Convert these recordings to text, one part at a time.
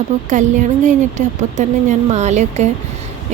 അപ്പോൾ കല്യാണം കഴിഞ്ഞിട്ട് അപ്പോൾ തന്നെ ഞാൻ മാലയൊക്കെ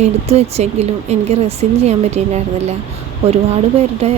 എടുത്തു വെച്ചെങ്കിലും എനിക്ക് റെസിൻ ചെയ്യാൻ പറ്റിയിട്ടുണ്ടായിരുന്നില്ല. ഒരുപാട് പേരുടെ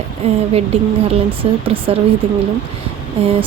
വെഡ്ഡിങ് ഗാർലൻസ് പ്രിസർവ് ചെയ്തെങ്കിലും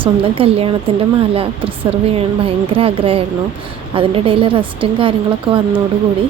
സ്വന്തം കല്യാണത്തിന്റെ മാല പ്രിസർവ് ചെയ്യാൻ ഭയങ്കര ആഗ്രഹമായിരുന്നു. അതിന്റെ ഇടയിൽ റെസ്റ്റും കാര്യങ്ങളൊക്കെ വന്നതോടുകൂടി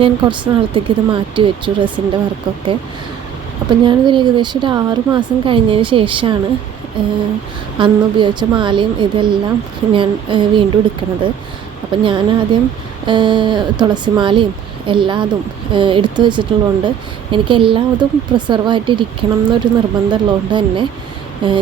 ഞാൻ കുറച്ച് നാളത്തേക്ക് ഇത് മാറ്റി വെച്ചു റെസിന്റെ വർക്കൊക്കെ അപ്പം ഞാനിതൊരു ഏകദേശം ഒരു ആറ് മാസം കഴിഞ്ഞതിന് ശേഷമാണ് അന്ന് ഉപയോഗിച്ച മാലയും ഇതെല്ലാം ഞാൻ വീണ്ടും എടുക്കണത്. അപ്പം ഞാൻ ആദ്യം തുളസി മാലയും എല്ലാതും എടുത്തു വെച്ചിട്ടുള്ളതുകൊണ്ട് എനിക്ക് എല്ലാതും പ്രിസർവായിട്ട് ഇരിക്കണം എന്നൊരു നിർബന്ധം ഉള്ളതുകൊണ്ട് തന്നെ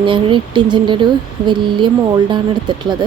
ഞാനൊരു എട്ട് ഇഞ്ചിന്റെ ഒരു വലിയ മോൾഡാണ് എടുത്തിട്ടുള്ളത്.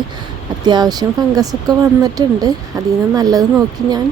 അത്യാവശ്യം ഫംഗസൊക്കെ വന്നിട്ടുണ്ട്. അതിൽ നിന്ന് നല്ലത് നോക്കി ഞാൻ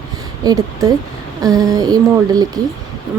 എടുത്ത് ഈ മോൾഡിലേക്ക്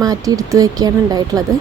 മാറ്റി എടുത്ത് വയ്ക്കുകയാണ് ഉണ്ടായിട്ടുള്ളത്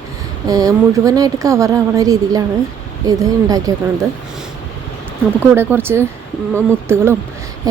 മുഴുവനായിട്ട് കവറാവണ രീതിയിലാണ് ഇത് ഉണ്ടാക്കി വെക്കുന്നത് അപ്പോൾ കൂടെ കുറച്ച് മുത്തുകളും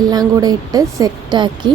എല്ലാം കൂടെ ഇട്ട് സെറ്റാക്കി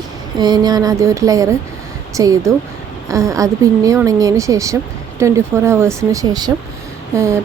ഞാൻ ആദ്യം ഒരു ലെയർ ചെയ്തു. അത് പിന്നെ ഉണങ്ങിയതിന് ശേഷം ട്വന്റി ഫോർ ഹവേഴ്സിന് ശേഷം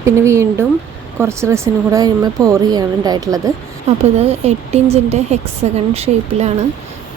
പിന്നെ വീണ്ടും കുറച്ച് റെസിനും കൂടെ കഴിയുമ്പോൾ പോർ ചെയ്യാണ് ഉണ്ടായിട്ടുള്ളത്. അപ്പോൾ ഇത് എട്ട് ഇഞ്ചിന്റെ ഹെക്സഗൺ ഷേപ്പിലാണ്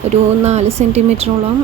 ഒരു നാല് സെന്റിമീറ്ററോളം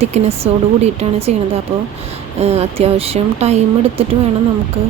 തിക്നെസ്സോട് കൂടിയിട്ടാണ് ചെയ്യണത്. അപ്പോൾ അത്യാവശ്യം ടൈം എടുത്തിട്ട് വേണം നമുക്ക്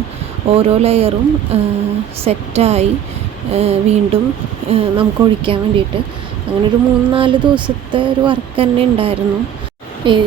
ഓരോ ലെയറും സെറ്റായി വീണ്ടും നമുക്ക് ഒഴിക്കാൻ വേണ്ടിയിട്ട്. അങ്ങനെ ഒരു മൂന്ന് നാല് ദിവസത്തെ ഒരു വർക്ക് തന്നെ ഉണ്ടായിരുന്നു.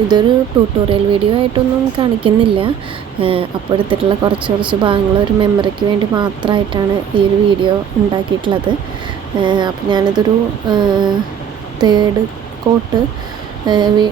ഇതൊരു ട്യൂട്ടോറിയൽ വീഡിയോ ആയിട്ടൊന്നും കാണിക്കുന്നില്ല. അപ്പോൾ എടുത്തിട്ടുള്ള കുറച്ച് കുറച്ച് ഭാഗങ്ങൾ ഒരു മെമ്മറിക്ക് വേണ്ടി മാത്രമായിട്ടാണ് ഈ ഒരു വീഡിയോ ഉണ്ടാക്കിയിട്ടുള്ളത്. അപ്പോൾ ഞാനിതൊരു തേർഡ് കോട്ട്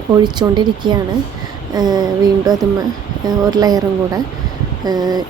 ഒഴിച്ചുകൊണ്ടിരിക്കുകയാണ് വീണ്ടും അതുമ്മ ഒരു ലെയറും കൂടെ.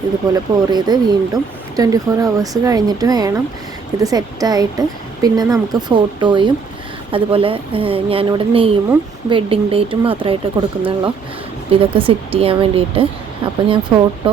ഇതുപോലെ പോർ ചെയ്ത് വീണ്ടും ട്വന്റി ഫോർ ഹവേഴ്സ് കഴിഞ്ഞിട്ട് വേണം ഇത് സെറ്റായിട്ട് പിന്നെ നമുക്ക് ഫോട്ടോയും അതുപോലെ ഞാനിവിടെ നെയിമും വെഡ്ഡിങ് ഡേറ്റും മാത്രമായിട്ട് കൊടുക്കുന്നുള്ളൂ. അപ്പോൾ ഇതൊക്കെ സെറ്റ് ചെയ്യാൻ വേണ്ടിയിട്ട്. അപ്പോൾ ഞാൻ ഫോട്ടോ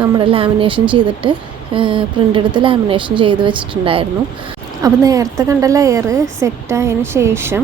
നമ്മുടെ ലാമിനേഷൻ ചെയ്തിട്ട് പ്രിന്റ് എടുത്ത് ലാമിനേഷൻ ചെയ്ത് വെച്ചിട്ടുണ്ടായിരുന്നു. അപ്പോൾ നേരത്തെ കണ്ട ലെയർ സെറ്റായതിന് ശേഷം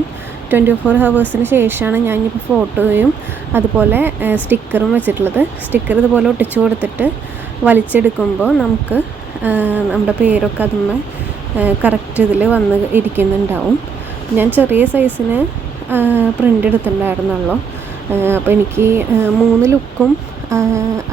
ട്വന്റി ഫോർ ഹവേഴ്സിന് ശേഷമാണ് ഞാൻ ഇപ്പോൾ ഫോട്ടോയും അതുപോലെ സ്റ്റിക്കറും വെച്ചിട്ടുള്ളത്. സ്റ്റിക്കർ ഇതുപോലെ ഒട്ടിച്ചു കൊടുത്തിട്ട് വലിച്ചെടുക്കുമ്പോൾ നമുക്ക് നമ്മുടെ പേരൊക്കെ അതുമ്മേ കറക്റ്റ് ഇതിൽ വന്ന് ഇരിക്കുന്നുണ്ടാവും. ഞാൻ ചെറിയ സൈസിന് പ്രിന്റ് എടുത്തിട്ടുണ്ടായിരുന്നുള്ളൂ. അപ്പോൾ എനിക്ക് മൂന്ന് ലുക്കും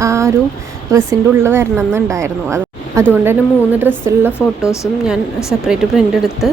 ആ ഒരു ഡ്രസ്സിന്റെ ഉള്ളിൽ വരണം എന്നുണ്ടായിരുന്നു. അത് അതുകൊണ്ട് തന്നെ മൂന്ന് ഡ്രസ്സിലുള്ള ഫോട്ടോസും ഞാൻ സെപ്പറേറ്റ് പ്രിന്റ് എടുത്ത്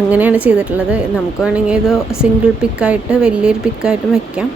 അങ്ങനെയാണ് ചെയ്തിട്ടുള്ളത്. നമുക്ക് വേണമെങ്കിൽ ഇത് സിംഗിൾ പിക്കായിട്ട് വലിയൊരു പിക്കായിട്ടും വെക്കാം.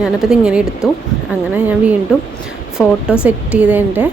ഞാനപ്പോൾ ഇതിങ്ങനെ എടുത്തു. അങ്ങനെ ഞാൻ വീണ്ടും ഫോട്ടോ സെറ്റ് ചെയ്തതിന്റെ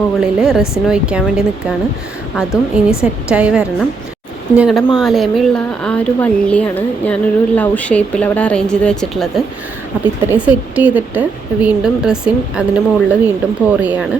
മുകളിൽ റെസിന് ഒഴിക്കാൻ വേണ്ടി നിൽക്കുകയാണ് അതും ഇനി സെറ്റായി വരണം. ഞങ്ങളുടെ മാലയമേലുള്ള ആ ഒരു വള്ളിയാണ് ഞാനൊരു ലവ് ഷേപ്പിൽ അവിടെ അറേഞ്ച് ചെയ്ത് വെച്ചിട്ടുള്ളത്. അപ്പോൾ ഇത്രയും സെറ്റ് ചെയ്തിട്ട് വീണ്ടും റെസിൻ അതിന്റെ മുകളിൽ വീണ്ടും പോർ ചെയ്യാണ്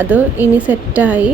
അത് ഇനി സെറ്റായി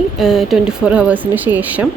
ട്വന്റി ഫോർ ഹവേഴ്സിന് ശേഷം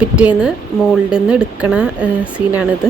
പിറ്റേന്ന് മുകളിൽ നിന്ന് എടുക്കണ സീനാണിത്.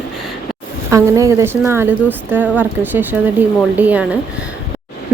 അങ്ങനെ ഏകദേശം നാല് ദിവസത്തെ വർക്കിന് ശേഷം അത് ഡിമോൾഡ് ചെയ്യാണ്.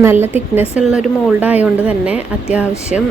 നല്ല തിക്നെസ് ഉള്ള ഒരു മോൾഡ് ആയതുകൊണ്ട് തന്നെ അത്യാവശ്യം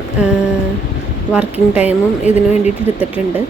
വർക്കിംഗ് ടൈമും ഇതിന് വേണ്ടിയിട്ട് എടുത്തിട്ടുണ്ട്.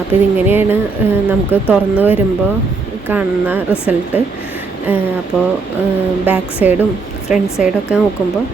അപ്പോൾ ഇതിങ്ങനെയാണ് നമുക്ക് തുറന്ന് വരുമ്പോൾ കാണുന്ന റിസൾട്ട് അപ്പോൾ ബാക്ക് സൈഡും ഫ്രണ്ട് സൈഡൊക്കെ നോക്കുമ്പോൾ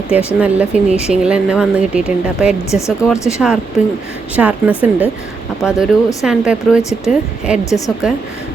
അത്യാവശ്യം നല്ല ഫിനിഷിങ്ങിൽ തന്നെ വന്ന് കിട്ടിയിട്ടുണ്ട്. അപ്പോൾ എഡ്ജസൊക്കെ കുറച്ച് ഷാർപ്പിങ് ഷാർപ്നെസ് ഉണ്ട്. അപ്പോൾ അതൊരു സാൻഡ് പേപ്പർ വെച്ചിട്ട് എഡ്ജസൊക്കെ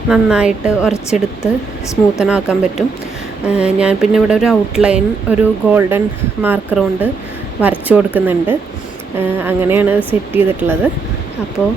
നന്നായിട്ട് ഉരച്ചെടുത്ത് സ്മൂത്തനാക്കാൻ പറ്റും. ഞാൻ പിന്നെ ഇവിടെ ഒരു ഔട്ട്ലൈൻ ഒരു ഗോൾഡൻ മാർക്കർ കൊണ്ട് വരച്ചു കൊടുക്കുന്നുണ്ട്. അങ്ങനെയാണ് സെറ്റ് ചെയ്തിട്ടുള്ളത്. അപ്പോൾ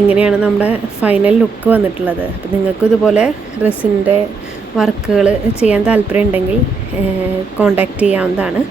ഇങ്ങനെയാണ് നമ്മുടെ ഫൈനൽ ലുക്ക് വന്നിട്ടുള്ളത്. അപ്പം നിങ്ങൾക്കും ഇതുപോലെ ഡ്രസ്സിന്റെ വർക്കുകൾ ചെയ്യാൻ താല്പര്യം ഉണ്ടെങ്കിൽ കോണ്ടാക്ട് ചെയ്യാവുന്നതാണ്.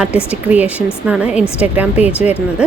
ആർട്ടിസ്റ്റിക് ക്രിയേഷൻസ് എന്നാണ് ഇൻസ്റ്റാഗ്രാം പേജ് വരുന്നത്.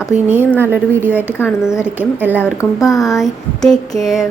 അപ്പോൾ ഇനിയും നല്ലൊരു വീഡിയോ ആയിട്ട് കാണുന്നത് വരയ്ക്കും. എല്ലാവർക്കും ബായ് ടേക്ക് കെയർ